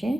ရှင်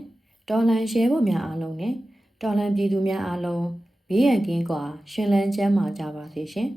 တော်လန်ရဲဘော်များအားလုံးနဲ့တော်လန်ပြည်သူများအားလုံးဘေးရန်ကင်းကွာရှင်လန်းချမ်းမာကြပါစေရှင်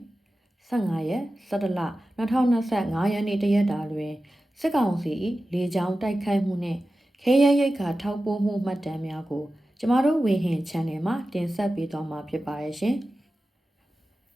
15ရက်17လ2025ရက်နေ့တရက်တာတွင်စစ်ကောင်စီ၏လေကြောင်းတိုက်ခိုက်မှုနှင့်ခဲရဲရိတ်ခါထောက်ပိုးမှုမှတ်တမ်းများကိုကျမတို့ဝေဟင် channel မှာတင်ဆက်ပေးသွားမှာဖြစ်ပါရဲ့ရှင်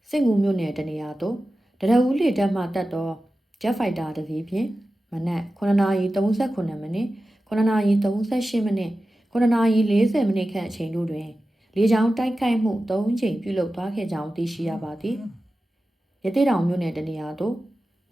စစ်ငူမြို့နယ်တနေရာသို့တရဝူးလေတပ်မှတက်သော Jet Fighter တစ်စီးဖြင့်မနက်9:38မိနစ် 9:38မိနစ်9:40မိနစ်ခန့်အချိန်တို့တွင်လေကြောင်းတိုက်ခိုက်မှု၃ချိန်ပြုလုပ်သွားခဲ့ကြောင်းသိရှိရပါသည်။ရသေးတောင်မြို့နယ်တနေရာသို့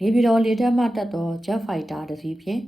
နေပြည်တော်လေတပ်မှတက်သော Jet Fighter တစ်စီးဖြင့်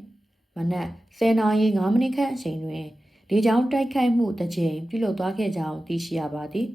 မနက်10:05မိနစ်ခန့်အချိန်တွင်လေကြောင်းတိုက်ခိုက်မှုတစ်ကြိမ်ပြုလုပ်သွားခဲ့ကြောင်းသိရှိရပါသည်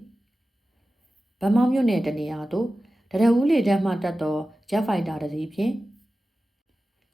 ။ဗမောင်းမြို့နယ်တနေရာသို့တရဝူးလေတပ်မှတက်သော Jet Fighter တစ်စီးဖြင့်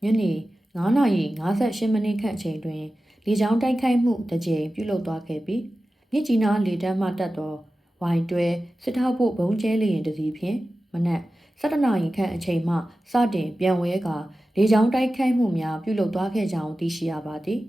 ညနေ 9:58မိနစ်ခန့်အချိန်တွင်လေကြောင်းတိုက်ခိုက်မှုတစ်ကြိမ်ပြုလုပ်သွားခဲ့ပြီးမြစ်ကြီးနားလေတပ်မှတက်သောဝိုင်တွဲစစ်ထောက်ဖို့ဘုံကျဲလေရင်တစ်စီးဖြင့်မနက်7နာရီခန့်အချိန်မှစတင်ပြန်ဝဲကလေကြောင်းတိုက်ခိုက်မှုများပြုလုပ်သွားခဲ့ကြောင်းသိရှိရပါသည်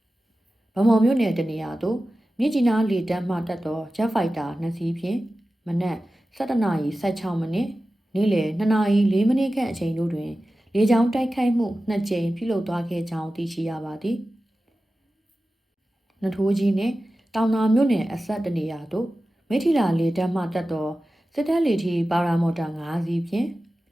။ဗမော်မြို့နယ်တနေရာသို့မြစ်ကြီးနားလေတပ်မှတက်သော Jet Fighter နှစ်စီးဖြင့်မနက်7နာရီ16မိနစ်နေ့လယ်2နာရီ4မိနစ်ခန့်အချိန်တို့တွင် လေကြောင်းတိုက်ခိုက်မှုနှစ်ကြိမ်ပြုလုပ်သွားခဲ့ကြောင်းသိရှိရပါသည်။နထိုးကြီးနှင့်တောင်နာမြို့နယ်အဆက်တနေရာသို့မိထီလာလေတပ်မှတက်သောစစ်တပ်လေထီပါရာမော်တာ9စီးဖြင့်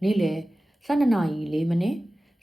နေ့လယ်12နာရီ4မိနစ်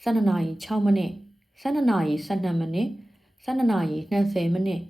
12နာရီ6မိနစ်12နာရီ12မိနစ်12နာရီ20မိနစ်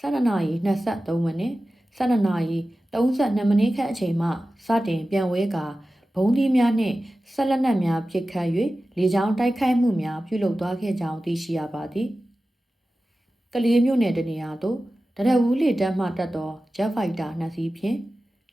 12နာရီ23မိနစ်12နာရီ32မိနစ်ခန့်အချိန်မှစတင်ပြန်ဝဲကာ ဘုံသီးများနှင့်ဆက်လက်နက်များပစ်ခတ်၍လေကြောင်းတိုက်ခိုက်မှုများပြုလုပ်သွားခဲ့ကြောင်းသိရှိရပါသည်။ကလေးမျိုးနယ်တနေရာသို့တရဝူးလေတပ်မှတက်သော Jet Fighter နှစ်စီးဖြင့်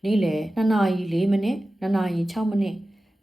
နေ့လယ်2နာရီ4မိနစ်2နာရီ6မိနစ်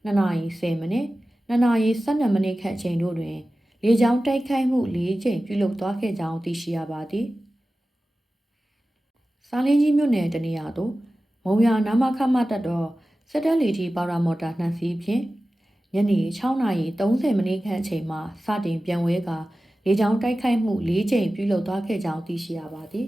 2နာရီ10မိနစ်2နာရီ12မိနစ်ခန့်အချိန်တို့တွင်လေကြောင်းတိုက်ခိုက်မှု၄ချိန်ပြုလုပ်သွားခဲ့ကြောင်းသိရှိရပါသည်။စားလင်းကြီးမြို့နယ်တနေရာသို့မုံရနာမခမတက်သော စစ်တပ်လေထီပါရာမော်တာနှစ်စီးဖြင့်ညနေ6:30မိနစ်ခန့်အချိန်မှစတင်ပြန်ဝဲကလေကြောင်းတိုက်ခိုက်မှု၄ကြိမ်ပြုလုပ်သွားခဲ့ကြောင်းသိရှိရပါသည်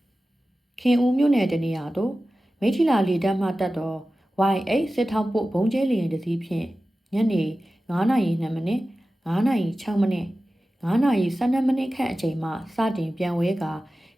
။ခင်ဦးမြို့နယ်တနေရာသို့မိထီလာလေတပ်မှတက်သော Y8 စစ်ထောက်ပို့ဘုံကျဲလျင်တစ်စီးဖြင့်ညနေ9:02မိနစ်9:06မိနစ်9:12မိနစ်ခန့်အချိန်မှစတင်ပြန်ဝဲက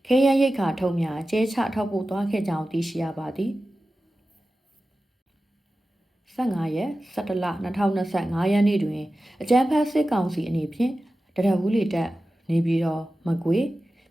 ခဲရရိတ်ခါထုံများကျဲချထောက်ပို့သွားခဲ့ကြောင်းသိရှိရပါသည်။ 15ရက်17လ2025ရက်နေ့တွင်အကြမ်းဖက်စစ်ကောင်စီအနေဖြင့်တရဝူးလေတပ်နေပြည်တော်မကွေ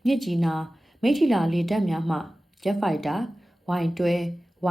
မြစ်ကြီးနားမိထီလာလေတပ်များမှ Jet Fighter Y12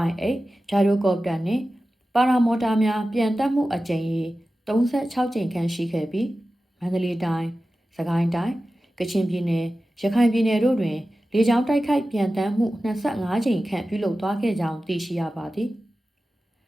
Y8 Gyrocopter နှင့်ပါရာမော်တာများပြန်တက်မှုအကြိမ်ရေ36ကြိမ်ခန့်ရှိခဲ့ပြီးမန္တလေးတိုင်းစကိုင်းတိုင်းကချင်ပြည်နယ်ရခိုင်ပြည်နယ်တို့တွင်လေကြောင်းတိုက်ခိုက်ပြန်တမ်းမှု25ကြိမ်ခန့်ပြုလုပ်သွားခဲ့ကြောင်းသိရှိရပါသည်။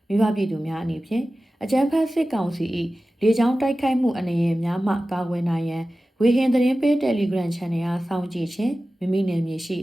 မိဘပြည်သူများအနေဖြင့်အကြမ်းဖက်စစ်ကောင်စီ၏လေကြောင်းတိုက်ခိုက်မှုအနေနဲ့များမှကာကွယ်နိုင်ရန်ဝေဟင်သတင်းပေး Telegram Channel အားစောင့်ကြည့်ခြင်းမိမိနယ်မြေရှိ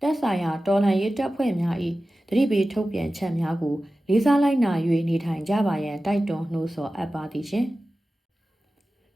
တက်ဆိုင်ရာတော်လှန်ရေးတပ်ဖွဲ့များ၏တတိပေးထုတ်ပြန်ချက်များကိုလေးစားလိုက်နာ၍နေထိုင်ကြပါရန်တိုက်တွန်းနှိုးဆော်အပ်ပါသည်ရှင်။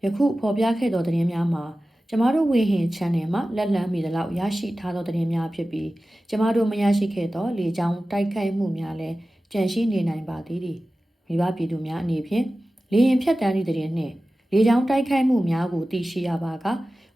ယခုဖော်ပြခဲ့သောသတင်းများမှာကျမတို့ဝေဟင် channel မှာလက်လန်းမိသလောက်ရရှိထားသောသတင်းများဖြစ်ပြီးကျမတို့မရရှိခဲ့သောလေကြောင်းတိုက်ခိုက်မှုများလည်း ကြန့်ရှိနေနိုင်ပါသေးသည်မိဘပြည်သူများအနေဖြင့်လေရင်ဖြတ်တန်းသည့်တရင်နှင့်လေကြောင်းတိုက်ခိုက်မှုများကိုသိရှိရပါက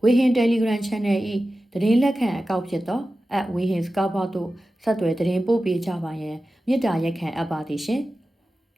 ဝေဟင် Telegram Channel ၏တရင်လက်ခံအကောက်ဖြစ်သောအဝေဟင်စကောက်ဘောက်တို့ဆက်သွယ်တရင်ပို့ပေးကြပါရန်မြစ်တာရက်ခံအပ်ပါသည်ရှင်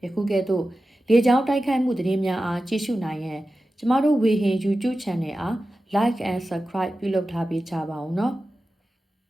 ယခုကဲ့သို့လေကြောင်းတိုက်ခိုက်မှုတရင်များအားကြည့်ရှုနိုင်ရန်ကျမတို့ဝေဟင် YouTube Channel အား like and subscribe ပြုလုပ်ထားပေးကြပါဦးနော်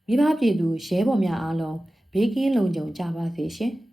မိဘပြည်သူရဲဘော်များအားလုံးဘေးကင်းလုံခြုံကြပါစေရှင်။